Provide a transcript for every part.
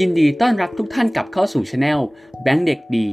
ยินดีต้อนรับทุกท่านกลับเข้าสู่ช anel แบงค์เด็กดี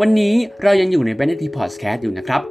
วันนี้เรายังอยู่ในแบงค์เด็กดีพอดแคสต์อยู่นะครับ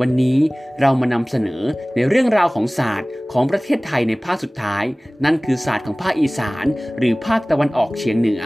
วันนี้เรามานำเสนอในเรื่องราวของศาสตร์ของประเทศไทยในภาคสุดท้าย นั่นคือศาสตร์ของภาคอีสาน หรือภาคตะวันออกเฉียงเหนือ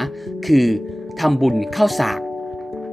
คือทำบุญข้าวสาก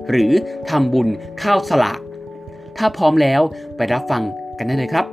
หรือทำบุญข้าวสลาก ถ้าพร้อมแล้วไปรับฟังกันได้เลยครับ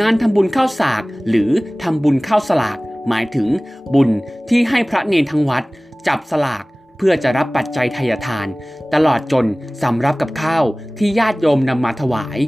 งานทำบุญข้าวสาก หรือทำบุญข้าวสลาก หมายถึงบุญที่ให้พระเนรทั้งวัด จับสลากเพื่อจะรับปัจจัยทายทาน ตลอดจนสำรับกับข้าวที่ญาติโยมนำมาถวาย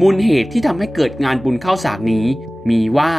มูลเหตุที่ทำให้เกิดงานบุญข้าวสากนี้ มีว่า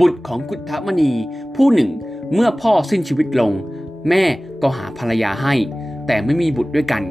บุตรของกุฏมณี ผู้หนึ่งเมื่อพ่อสิ้นชีวิตลง แม่ก็หาภรรยาให้ แต่ไม่มีบุตรด้วยกัน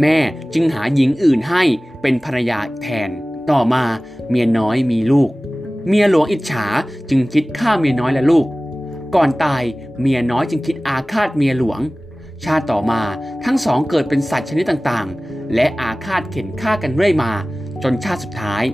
แม่จึงหาหญิงอื่นให้เป็นภรรยาแทน ต่อมาเมียน้อยมีลูก เมียหลวงอิจฉาจึงคิดฆ่าเมียน้อยและลูก ก่อนตายเมียน้อยจึงคิดอาฆาตเมียหลวง ชาติต่อมาทั้งสองเกิดเป็นสัตว์ชนิดต่างๆ และอาฆาตเข็นฆ่ากันเรื่อยมา จนชาติสุดท้าย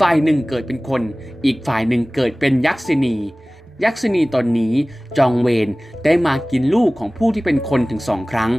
ฝ่ายหนึ่งเกิดเป็นคน อีกฝ่ายหนึ่งเกิดเป็นยักษินี ยักษินีตนนี้จองเวรได้มากินลูกของผู้ที่เป็นคนถึงสองครั้ง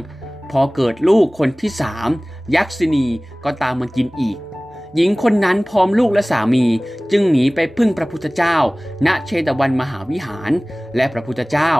พอเกิดลูกคนที่สามยักษินีก็ตามมากินอีก หญิงคนนั้นพร้อมลูกและสามีจึงหนีไปพึ่งพระพุทธเจ้า ณเชตวันมหาวิหาร และพระพุทธเจ้า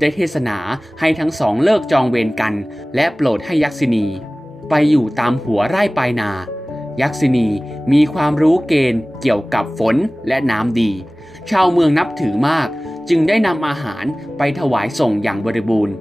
ได้เทศนาให้ทั้งสองเลิกจองเวรกัน และโปรดให้ยักษินี ไปอยู่ตามหัวไร่ปลายนา ยักษินีมีความรู้เกณฑ์เกี่ยวกับฝนและน้ำดี ชาวเมืองนับถือมาก จึงได้นำอาหารไปถวายส่งอย่างบริบูรณ์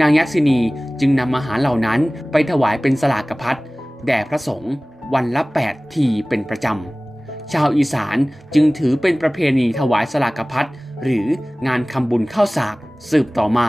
นางยักษินีจึงนำอาหารเหล่านั้นไปถวายเป็นสลากพัดแด่พระสงฆ์ วันละ 8 ทีเป็นประจำ ชาวอีสานจึงถือเป็นประเพณีถวายสลากพัดหรืองานคำบุญข้าวสากสืบต่อมา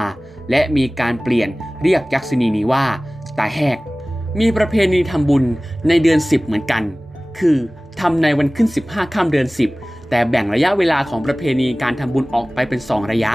และมีการเปลี่ยนเรียกยักษินีนี้ว่าตาแหก มีประเพณีทำบุญในเดือน 10 เหมือนกัน คือทำในวันขึ้น 15ค่ำเดือน 10 แต่แบ่งระยะเวลาของประเพณีการทำบุญออกไปเป็น 2 ระยะ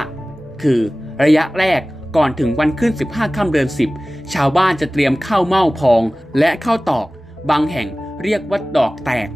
คือระยะแรกก่อนถึงวันขึ้น 15ค่ำเดือน 10 ชาวบ้านจะเตรียมข้าวเม่าพอง และข้าวตอก บางแห่งเรียกว่าดอกแตก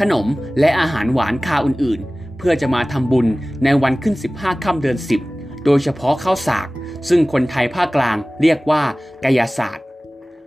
ขนมและอาหารหวานคาอื่นๆ เพื่อจะมาทำบุญในวันขึ้น 15ค่ำเดือน 10 โดยเฉพาะข้าวสาก ซึ่งคนไทยภาคกลางเรียกว่ากายศาสตร์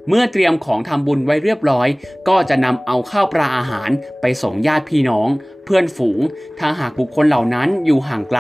เมื่อเตรียมของทำบุญไว้เรียบร้อย ก็จะนำเอาข้าวปลาอาหารไปส่งญาติพี่น้อง เพื่อนฝูง ถ้าหากบุคคลเหล่านั้นอยู่ห่างไกล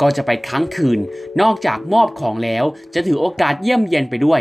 ก็จะไปค้างคืน นอกจากมอบของแล้วจะถือโอกาสเยี่ยมเยียนไปด้วย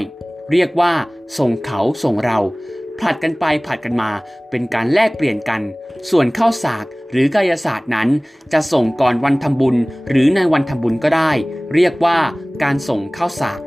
เรียกว่าส่งเขาส่งเรา ผลัดกันไปผลัดกันมา เป็นการแลกเปลี่ยนกัน ส่วนข้าวสากหรือกายศาสตร์นั้น จะส่งก่อนวันทำบุญ หรือในวันทำบุญก็ได้ เรียกว่าการส่งข้าวสาก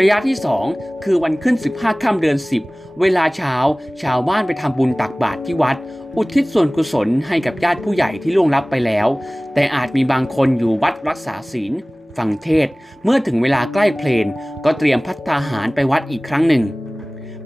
ระยะที่ 2 คือวันขึ้น 15ค่ำเดือน 10 เวลาเช้า ชาวบ้านไปทำบุญตักบาตรที่วัด อุทิศส่วนกุศลให้กับญาติผู้ใหญ่ที่ล่วงลับไปแล้ว แต่อาจมีบางคนอยู่วัดรักษาศีล ฟังเทศ เมื่อถึงเวลาใกล้เพลน ก็เตรียมพัฒนาหารไปวัดอีกครั้งหนึ่ง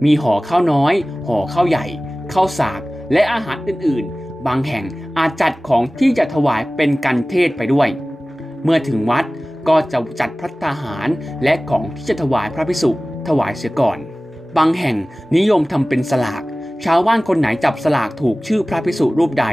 มีห่อข้าวน้อย ห่อข้าวใหญ่ข้าวสาก และอาหารอื่นๆ บางแห่งอาจจัดของที่จะถวายเป็นกันเทศไปด้วย เมื่อถึงวัดก็จะจัดพระทหารและของที่จะถวายพระภิกษุถวายเสียก่อน บางแห่งนิยมทำเป็นสลากชาวบ้านคนไหนจับสลากถูกชื่อพระภิกษุรูปใด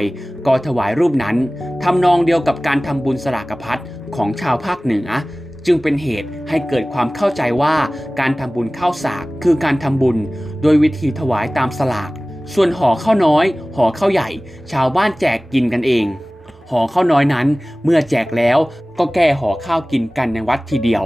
ก็ถวายรูปนั้นทำนองเดียวกับการทำบุญสลากพัดของชาวภาคเหนือ จึงเป็นเหตุให้เกิดความเข้าใจว่าการทำบุญข้าวสาก คือการทำบุญ โดยวิธีถวายตามสลาก ส่วนห่อข้าวน้อยห่อข้าวใหญ่ ชาวบ้านแจกกินกันเองห่อข้าวน้อยนั้น เมื่อแจกแล้วก็แก้ห่อข้าวกินกันในวัดทีเดียว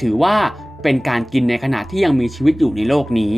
ถือว่าเป็นการกินในขณะที่ยังมีชีวิตอยู่ในโลกนี้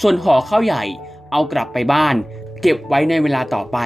ส่วนห่อข้าวใหญ่เอากลับไปบ้าน เก็บไว้ในเวลาต่อไป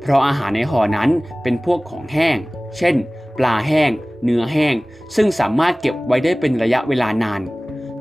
เพราะอาหารในห่อนั้นเป็นพวกของแห้ง เช่น ปลาแห้ง เนื้อแห้ง ซึ่งสามารถเก็บไว้ได้เป็นระยะเวลานาน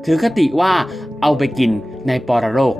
ถือคติว่าเอาไปกินในปรโลก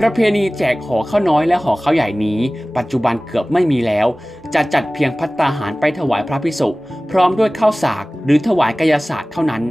ประเพณีแจกห่อข้าวน้อยและห่อข้าวใหญ่นี้ ปัจจุบันเกือบไม่มีแล้ว จะจัดเพียงพัตตาหารไปถวายพระภิกษุพร้อมด้วยข้าวสากหรือถวายกายศาสตร์เท่านั้น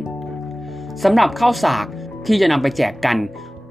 สำหรับข้าวสากที่จะนำไปแจกกัน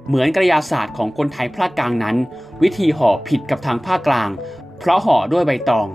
เหมือนกระยาศาสตร์ของคนไทยภาคกลางนั้น วิธีห่อผิดกับทางภาคกลาง เพราะห่อด้วยใบตอง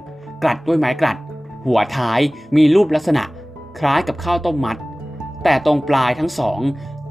กลัดด้วยไม้กลัด หัวท้ายมีรูปลักษณะคล้ายกับข้าวต้มมัด แต่ตรงปลายทั้งสอง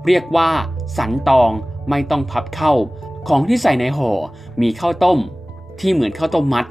เรียกว่า สันตองไม่ต้องพับเข้า ของที่ใส่ในห่อมีข้าวต้ม ที่เหมือนข้าวต้มมัด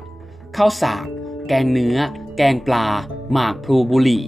ข้าวสาก แกงเนื้อ แกงปลา หมากพลูบุหรี่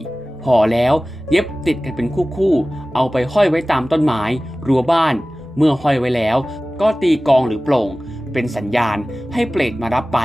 ห่อแล้วเย็บติดกันเป็นคู่ๆ เอาไปห้อยไว้ตามต้นไม้ รั้วบ้าน เมื่อห้อยไว้แล้ว ก็ตีกองหรือโปร่ง เป็นสัญญาณให้เปรตมารับไป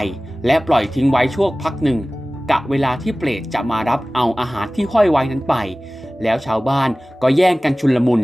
และปล่อยทิ้งไว้ช่วงพักหนึ่ง กะเวลาที่เปรตจะมารับเอาอาหารที่ห้อยไว้นั้นไป แล้วชาวบ้านก็แย่งกันชุนลมุน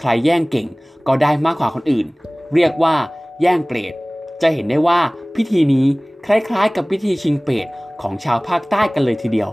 ใครแย่งเก่งก็ได้มากกว่าคนอื่น เรียกว่าแย่งเปรต จะเห็นได้ว่าพิธีนี้คล้ายๆ กับพิธีชิงเปรตของชาวภาคใต้กันเลยทีเดียว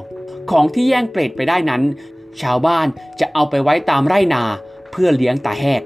ของที่แย่งเปรตไปได้นั้น ชาวบ้านจะเอาไปไว้ตามไร่นาเพื่อเลี้ยงตาแหก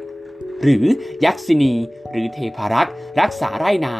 หรือยักษินี หรือเทพารักษ์รักษาไร่นา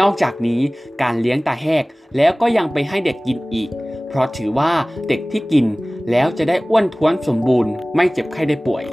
นอกจากนี้การเลี้ยงตาแหกแล้วก็ยังไปให้เด็กกินอีก เพราะถือว่าเด็กที่กินแล้วจะได้อ้วนท้วนสมบูรณ์ ไม่เจ็บไข้ได้ป่วย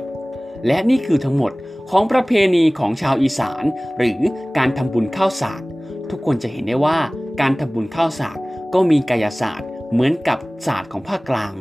และนี่คือทั้งหมดของประเพณีของชาวอีสาน หรือการทำบุญข้าวสาก ทุกคนจะเห็นได้ว่าการทำบุญข้าวสากก็มีกายศาสตร์ เหมือนกับศาสตร์ของภาคกลาง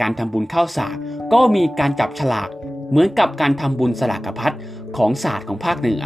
การทำบุญข้าวสากก็มีการจับฉลาก เหมือนกับการทำบุญสลากพัดของศาสตร์ของภาคเหนือ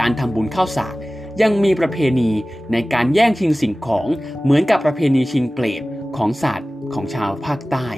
การทำบุญข้าวสาก ยังมีประเพณีในการแย่งชิงสิ่งของเหมือนกับประเพณีชิงเปรตของศาสตร์ของชาวภาคใต้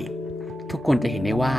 ทุกคนจะเห็นได้ว่า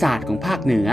ศาสตร์ของภาคเหนือ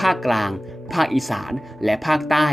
ภาคกลาง ภาคอีสาน และภาคใต้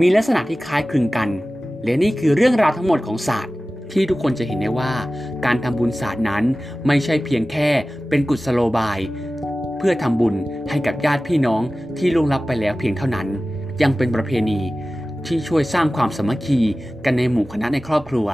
มีลักษณะที่คล้ายคลึงกัน และนี่คือเรื่องราวทั้งหมดของศาสตร์ที่ทุกคนจะเห็นได้ว่า การทำบุญศาสตร์นั้นไม่ใช่เพียงแค่เป็นกุศโลบาย เพื่อทำบุญให้กับญาติพี่น้องที่ล่วงลับไปแล้วเพียงเท่านั้น ยังเป็นประเพณี ที่ช่วยสร้างความสมัคคีกันในหมู่คณะในครอบครัว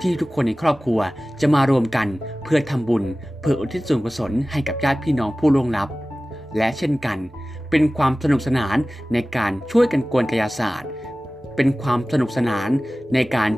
ที่ทุกคนในครอบครัวจะมารวมกันเพื่อทำบุญ เพื่ออุทิศส่วนกุศลให้กับญาติพี่น้องผู้ล่วงลับ และเช่นกัน เป็นความสนุกสนานในการช่วยกันกวนกายศาสตร์ เป็นความสนุกสนานในการ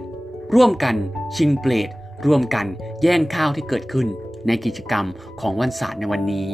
ร่วมกันชิงเปลดร่วมกันแย่งข้าวที่เกิดขึ้นในกิจกรรมของวันศาสตร์ในวันนี้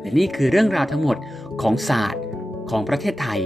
และนี่คือเรื่องราวทั้งหมดของศาสตร์ของประเทศไทย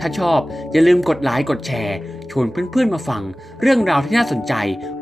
ถ้าชอบอย่าลืมกดไลค์กดแชร์ ชวนเพื่อนๆมาฟัง เรื่องราวที่น่าสนใจ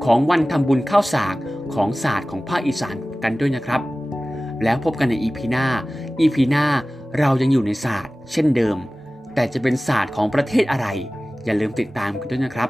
ของวันทำบุญข้าวสากของศาสตร์ของภาคอีสานกันด้วยนะครับ แล้วพบกันในอีพีหน้าอีพีหน้าเรายังอยู่ในศาสตร์ เช่นเดิม แต่จะเป็นศาสตร์ของประเทศอะไร อย่าลืมติดตามกันด้วยนะครับ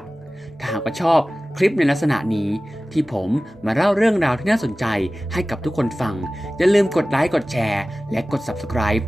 ถ้าหากว่าชอบคลิปในลักษณะนี้ที่ผมมาเล่าเรื่องราวที่น่าสนใจให้กับทุกคนฟัง อย่าลืมกดไลค์กดแชร์ และกด subscribe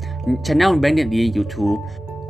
Channel แบงค์เดียดี YouTube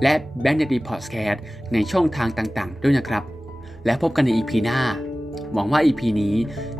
และแบงค์เดียดีพอดแคสต์ในช่องทางต่างๆ ด้วยนะครับ และพบกันใน EP หน้า หวังว่า EP นี้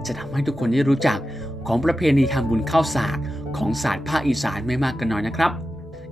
จะทำให้ทุกคนได้รู้จักของประเพณีทำบุญข้าวสากของศาสตร์ภาคอีสานไม่มากกันน้อยนะครับ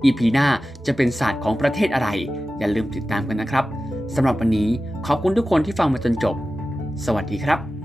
EP หน้าจะเป็นศาสตร์ของประเทศอะไร อย่าลืมติดตามกันนะครับสำหรับวันนี้ขอบคุณทุกคนที่ฟังมาจนจบ สวัสดีครับ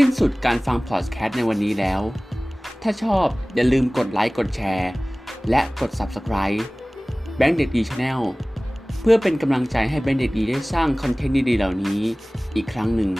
สิ้นสุดการฟังพอดแคสต์ในวันนี้แล้ว ถ้าชอบอย่าลืมกดไลค์กดแชร์ และกด Subscribe แบงค์เด็กดี Channelเพื่อเป็นกำลังใจให้แบงค์เด็กดีได้สร้างคอนเทนต์ดีๆเหล่านี้อีกครั้งหนึ่ง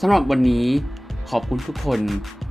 สำหรับวันนี้ขอบคุณทุกคน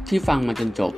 ที่ฟังมาจนจบ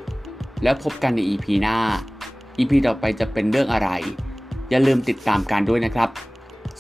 แล้วพบกันใน EP หน้า EP ต่อไปจะเป็นเรื่องอะไร อย่าลืมติดตามกันด้วยนะครับ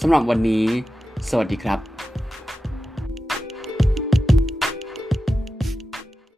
สำหรับวันนี้ สวัสดีครับ